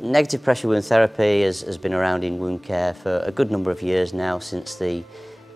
Negative pressure wound therapy has, has been around in wound care for a good number of years now, since the,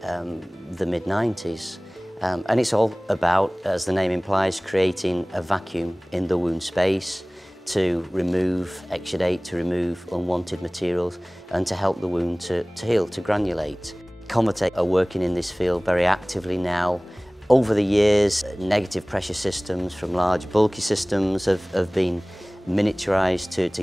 um, the mid-90s. Um, and it's all about, as the name implies, creating a vacuum in the wound space to remove exudate, to remove unwanted materials and to help the wound to, to heal, to granulate. Convatec are working in this field very actively now. Over the years, negative pressure systems from large bulky systems have, have been miniaturized to, to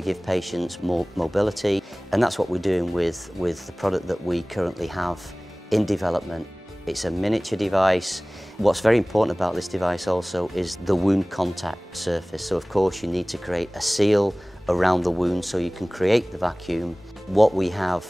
give patients more mobility and that's what we're doing with, with the product that we currently have in development. It's a miniature device. What's very important about this device also is the wound contact surface. So of course you need to create a seal around the wound so you can create the vacuum. What we have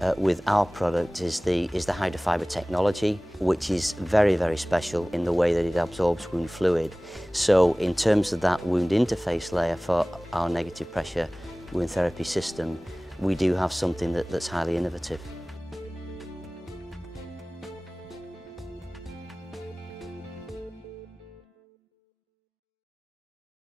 uh, with our product is the, is the hydrofiber technology, which is very, very special in the way that it absorbs wound fluid. So in terms of that wound interface layer for our negative pressure wound therapy system, we do have something that, that's highly innovative.